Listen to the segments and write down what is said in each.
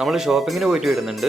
നമ്മൾ ഷോപ്പിങ്ങിന് പോയിട്ട് വരുന്നുണ്ട്.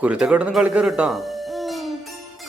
കുരുത്തക്കോട്ടൊന്നും കളിക്കരുത് കേട്ടോ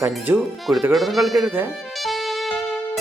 കഞ്ചു കുരുത്തക്കോട്ടൊന്നും കളിക്കരുത്.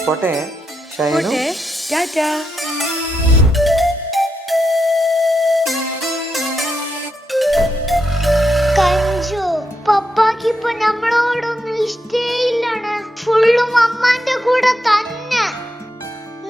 പോട്ടെ കൂടെ തന്നെ.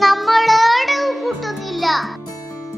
നമ്മളോട് കൂട്ടുന്നില്ല.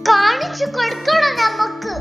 കാണിച്ചു കൊടുക്കണം നമുക്ക്.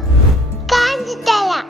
കാണിച്ചു തരാം.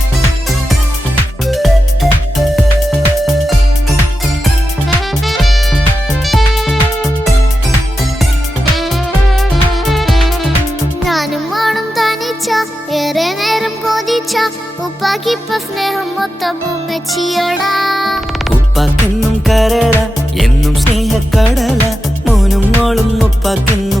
കടല മോനും മോളും ഒപ്പാക്കുന്നു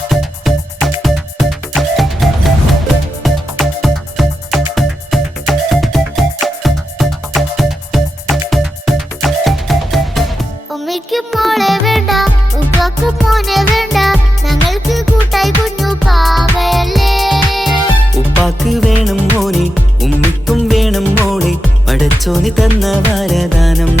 തോന്നി തന്ന വരദാനം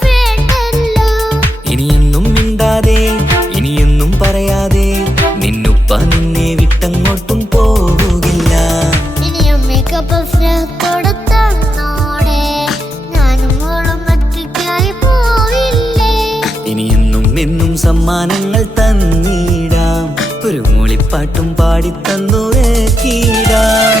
സമ്മാനങ്ങൾ തന്നിടാം. ഒരു മൂളിപ്പാട്ടും പാടി തന്നുവേ കീടാം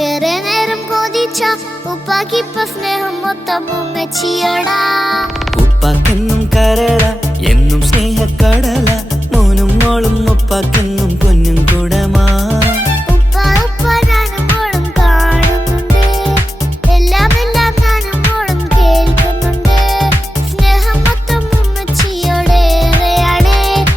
ഏറെ നേരം കൊതിച്ച. ഉപ്പാക്കിപ്പ സ്നേഹം മൊത്തം ഉമ്മച്ചിയടാ.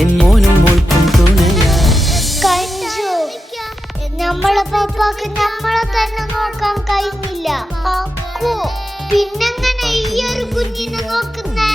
എൻ മോനും മോൾക്കും തുണയാ. നമ്മളെ പാപ്പാക്ക് നമ്മളെ തന്നെ നോക്കാൻ കഴിഞ്ഞില്ല. പിന്നെങ്ങനെ ഈ ഒരു കുഞ്ഞിനെ നോക്കുന്നേ?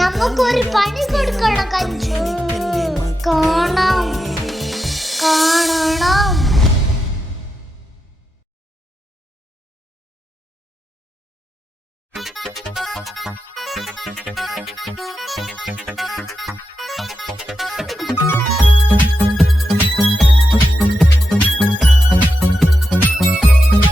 നമുക്കൊരു പണി കൊടുക്കണം കഞ്ചു.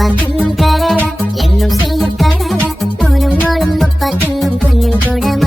ഒപ്പ തിന്നും കരള എന്നും ചെയ്യക്കടല നൂലും നോളും ഒപ്പ തിന്നും കുഞ്ഞും കുടമ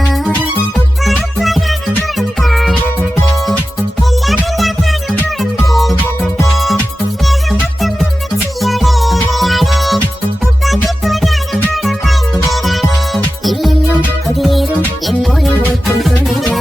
എന്നോരും ഓർക്കും തുണയ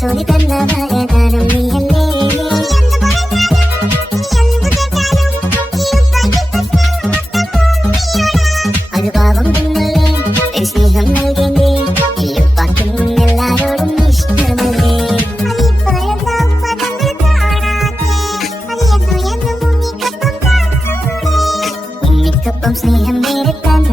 遊びた名前だ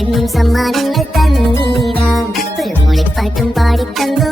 എന്നും സമ്മാനങ്ങൾ തന്നീടാം. ഒരു മൊഴിപ്പാട്ടും പാടിത്തന്നു.